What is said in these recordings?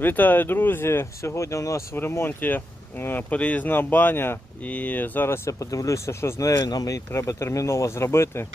Вітаю, друзі! Сьогодні у нас в ремонті е, переїзна баня і зараз я подивлюся, що з нею нам її треба терміново зробити.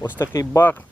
Ось такий бак.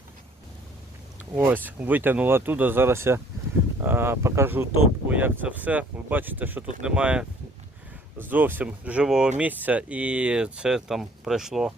Ось, витягнула туди. Зараз я е, покажу топку, як це все. Ви бачите, що тут немає зовсім живого місця і це там пройшло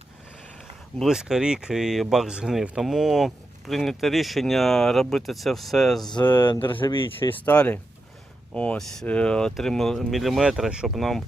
близько рік і бак згнив. Тому прийнято рішення робити це все з нержавіючої сталі. Ось е, 3 мм, щоб нам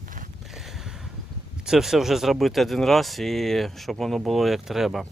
це все вже зробити один раз і щоб воно було як треба.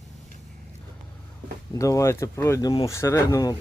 Давайте пройдемо всередину,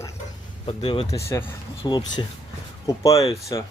подивитися, хлопці купаються.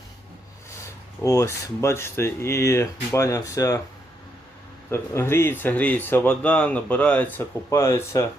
Ось, бачите, і баня вся гріється, гріється вода, набирається, купаються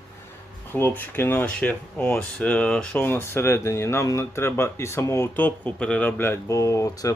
хлопчики наші. Ось, е, що у нас всередині. Нам треба і саму топку переробляти, бо це,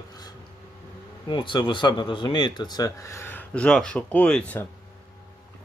ну, це ви самі розумієте, це жах шокується.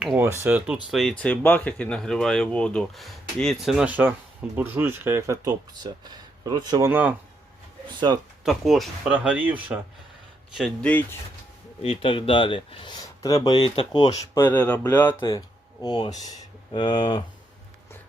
Ось, е, тут стоїть цей бак, який нагріває воду. І це наша буржуйка, яка топиться. Коротше, вона вся також прогорівша, чадить і так далі. Треба її також переробляти. Ось. Е,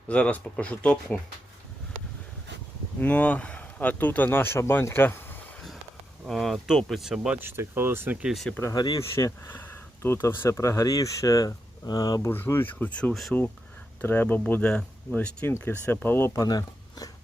зараз покажу топку. Ну, а тут наша банька топиться. Бачите, колесники всі прогорівші. Тут все прогорівше. Буржуючку цю всю треба буде. Ну, стінки, все полопане,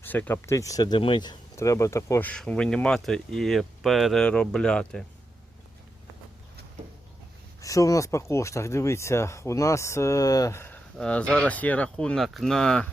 все коптить, все димить. Треба також винімати і переробляти. Що в нас по коштах? Дивіться, у нас е, зараз є рахунок на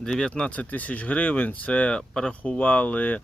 19 тисяч гривень. Це порахували е,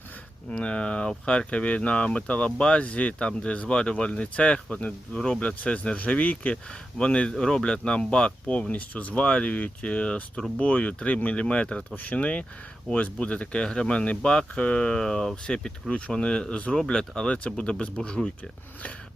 в Харкові на металобазі, там де зварювальний цех, вони роблять це з нержавійки. Вони роблять нам бак повністю зварюють е, з трубою 3 мм товщини. Ось буде такий агременний бак. е, Все під ключ вони зроблять, але це буде без буржуйки.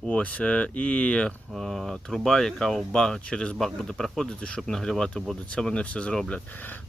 Ось, е, і е, труба, яка бак, через бак буде проходити, щоб нагрівати воду. Це вони все зроблять.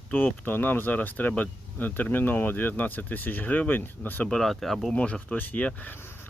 Тобто нам зараз треба е, терміново 19 тисяч гривень насобирати, або може хтось є,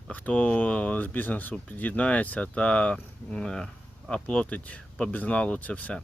хто з бізнесу під'єднається та е, оплатить по безналу це все.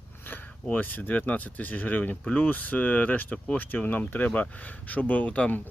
Ось 19 тисяч гривень. Плюс е, решта коштів нам треба, щоб там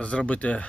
зробити е,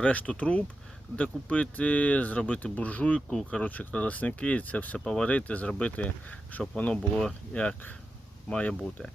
решту труб, де купити, зробити буржуйку, коротше, колосники, це все поварити, зробити, щоб воно було як має бути.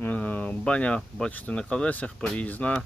Е, Баня, бачите, на колесах, переїзна.